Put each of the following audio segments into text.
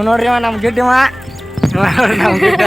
ನೋಡ್ರಿ ಅವ ನಮ್ಮ ಗಿಡ್ಡಿವ ನೋಡ್ರಿ ನಮ್ಮ ಗಿಡ್ಡ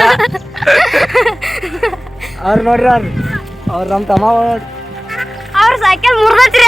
ಅವ್ರು ನೋಡ್ರಿ ಅವ್ರು. ಅವ್ರು ನಮ್ಮ ತಮ್ಮ ಅವ್ರು ಅವ್ರ ಸೈಕಲ್ ಮುರ್ದತ್ರಿ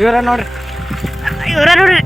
ಇವ್ರ ನೋಡ್ರಿ. ಇವ್ರ ನೋಡ್ರಿ.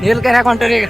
ನೀಲ್ ಕೈ ಹಾಕೊಂಡ್ರಿ ಈಗ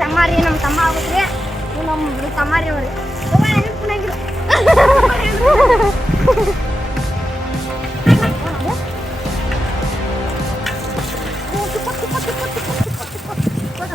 ತಮ್ಮ ರೀ ನಮ್ಮ ತಮ್ಮ ಆಗುತ್ತೆ ನಮ್ಮ ತಮ್ಮ ರೀ ಅವ್ರಿ.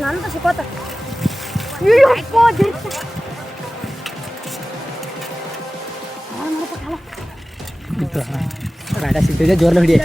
안다 죽었다 이거 이거 진짜 જોર લડી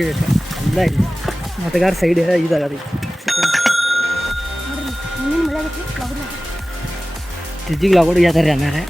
ಇಲ್ಲ ಮತಗಾರ ಸೈಡ್ ಇದಾಗದ. ತಿಜ್ಜಿಗೆ ಲಾಗೋಡಿ ಯಾವ್ದಾರ ಅನ್ನಾರೆ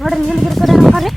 ನೋಡ್ರಿ ಅಲ್ಲಿ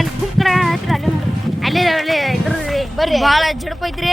ಅಲ್ಲಿ ಗುಂಪ್ ಕಡೆ ಐತ್ರಿ ಅಲ್ಲಿ ನೋಡ್ರಿ. ಅಲ್ಲಿ ಅಲ್ಲಿ ಇದ್ರದ್ರಿ ಬರ್ರಿ. ಭಾಳ ಜಡಪ್ ಐತ್ರಿ.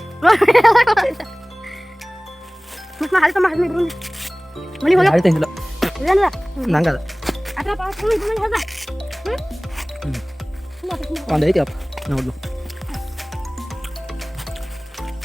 ನೋಡ್ರಿ ಮತ್ತೆ ಹಾಲಿ ತಮ್ಮ ಹಾಲಿ ಇಬ್ರು ಮನೆ ಹೋಗ ಆಯ್ತಂಗಿಲ್ಲ ಇದೇನಿಲ್ಲ ನಂಗದ ಅದ್ರ ಪಾಸ್ ಇದು ಮನೆ ಹೋದ ಒಂದು ಐತಿ ಅಪ್ಪ ನೋಡ್ಲು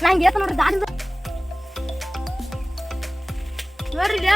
ನಂಗೆ ಏತ ನೋಡ್ರಿ ದಾಡಿ ನೋಡ್ರಿ ಇಲ್ಲ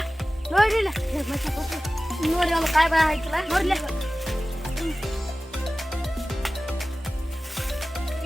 ನೋಡ್ರಿ ಇಲ್ಲ ನೋಡಿ ಒಂದು ಕಾಯಿ ಬಾಯ ಹಾಕಿಲ್ಲ ನೋಡ್ಲಿ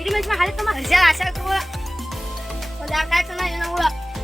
ಇಡೀ ಮೆಣಸಿನ ಹಾಲಿ ತಮ್ಮ ಹರ್ಷ ಆಶಾ 该承担你的任了。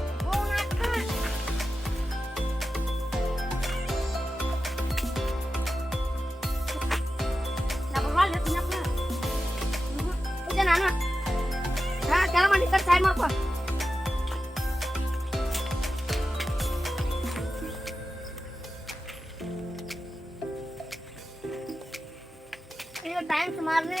ಟೈಮ್ ಸುಮಾರು ರೀ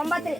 ಒಂಬತ್ತು ರೀ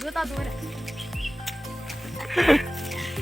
ಜೂತ ದೂರ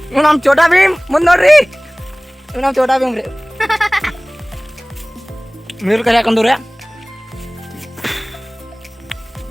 ಇವ್ ನಮ್ಮ ಚೋಟಾ ಭೀಮ್ ಮುಂದೆ ನೋಡ್ರಿ ಇವ್ ನಮ್ಮ ಚೋಟಾ ಭೀಮ್ ರೀ ನೀರು ಕೈ ಹಾಕೊಂಡ್ರಿ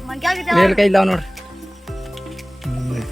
ಮಂಗ್ಯಾಗಿದ್ದೆ ನೀರು ಕೈ ಇದ್ದಾವ ನೋಡ್ರಿ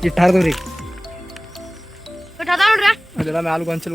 ಇಟ್ಟು ಹರಿದು ಅದ ನೋಡ್ರಿ. ಅದೆಲ್ಲ ಮ್ಯಾಲ ಗೊಂಚಲ್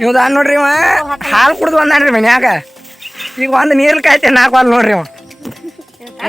ನೀವು ದಾನ್ ನೋಡ್ರಿ ಇವ. ಹಾಲು ಕುಡ್ದು ಒಂದಾನ್ರಿ ಮನ್ಯಾಗ. ಈಗ ಒಂದು ನೀರ್ ಕಾಯ್ತೇನೆ ನಾಲ್ಕು ಹಾಲು ನೋಡ್ರಿ ಇವ.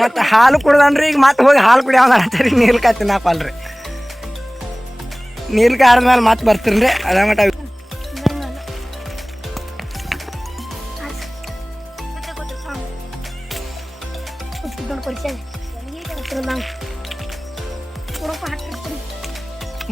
ಮತ್ತೆ ಹಾಲು ಕುಡ್ದನ್ರಿ ಈಗ ಮತ್ತೆ ಹೋಗಿ ಹಾಲು ಕುಡಿಯೋದ್ರಿ ನೀರು ಕಾಯ್ತೇನೆ ನಾಲ್ಕು ಹಾಲು ರೀ. ನೀರು ಕಾಯ್ದ್ಮೇಲೆ ಮತ್ತೆ ಬರ್ತೀನಿ ರೀ ಅದ ಮಟ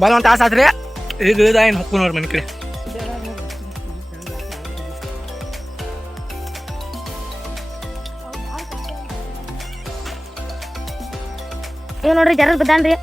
ಬಲ ಒಂದು ತಾಸು ಆತ್ರಿ ಇದು ಇದು ಏನು ಹೊಕ್ಕು ನೋಡ್ರಿ ಮನೆ ಕಡೆ ಇವ್ ನೋಡ್ರಿ ಜರ ಬಿದ್ದಾನ್ರಿ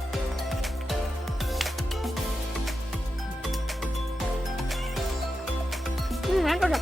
ಹ್ಮ್ ಹೆಂಗ್ ಕೊಡ್ರಿ?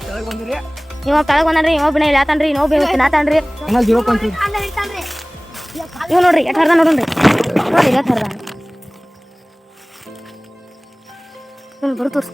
ಕೆಳಗೆ ಬಂದ್ರಿ ಇವ ಕೆಳಗೆ ಬಂದ್ರಿ ಇವ ಬಿನ ಇಲ್ಲಿ ಆತಾನ್ರಿ ಇವ ತಿನ್ನಾತಾನ್ರಿ ಆಮೇಲೆ ಜೀರೋ ಪಾಯಿಂಟ್ ಇವ್ ನೋಡ್ರಿ ಎಟ್ ಹರ್ದ ನೋಡ್ರಿ ನೋಡ್ರಿ ಎಟ್ ಹರ್ದ ಬರು ತೋರ್ಸು.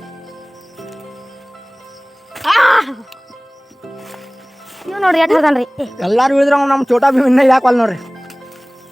ಇವ್ ನೋಡ್ರಿ ಎಟ್ ಹರ್ದನ್ರಿ. ಎಲ್ಲಾರು ಇಳಿದ್ರ ನಮ್ಮ ಚೋಟಾ ಭೀಮ್ ಇನ್ನ ಯಾಕಲ್ಲ ನೋಡ್ರಿ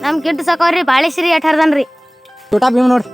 ನಮ್ ಕಿಟ್ಟು ಸಕವ್ರಿ ಬಾಳೆಶ್ರೀ ಎಟ್ ಹರ್ದನ್ರಿ. ಚೋಟಾ ಭೀಮ್ ನೋಡ್ರಿ.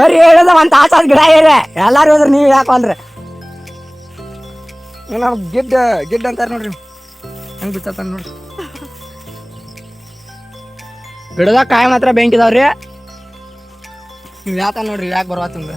ಬರೀ ಹೇಳದ ಒಂದು ತಾಸಾದ ಗಿಡ ಏರಿ ಎಲ್ಲಾರು ಹೋದ್ರೆ ನೀವು ಯಾಕಲ್ರಿ ನಾವು ಗೆಡ್ಡ ಗೆಡ್ಡ ಅಂತಾರೆ ನೋಡ್ರಿ ಹೆಂಗೆ ಬಿತ್ತಾರ ನೋಡ್ರಿ. ಗಿಡದಾಗ ಕಾಯಿ ಮಾತ್ರ ಬೆಂಕಿ ಇದಾವ್ರಿ ನೀವು ಯಾತ ನೋಡ್ರಿ ಯಾಕೆ ಬರ್ವಾತಂಗ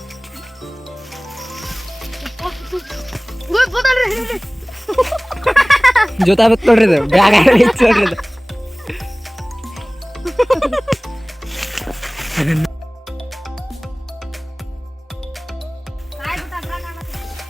ಜೊತೆ ಬತ್ ನೋಡ್ರಿ ಇದು. ಬ್ಯಾಗ್ ನೋಡ್ರಿ ಇದು.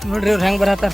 ನೋಡ್ರಿ ಇವ್ರು ಹೆಂಗೆ ಬರತ್ತಾರ.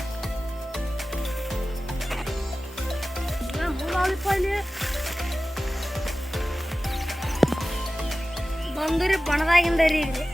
ಬಂದ್ರಿ ಬಣದಾಗಿಂದ ರೀ ಇಲ್ಲಿ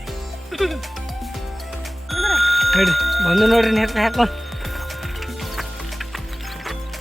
ನೋಡ್ರಿ ಬಂದು ನೋಡ್ರಿ ನೇತ್ರ ಹಾಕೊಂಡು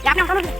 ಯಾಕೆ ಅನ್ಕೊಳ್ಳೋದು?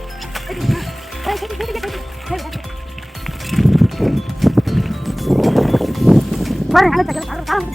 ಬರ್ರಿ, ಹಳೆ ತಗೊಳ್ಳಿ, ಬರ್ರಿ, ಬರ್ರಿ.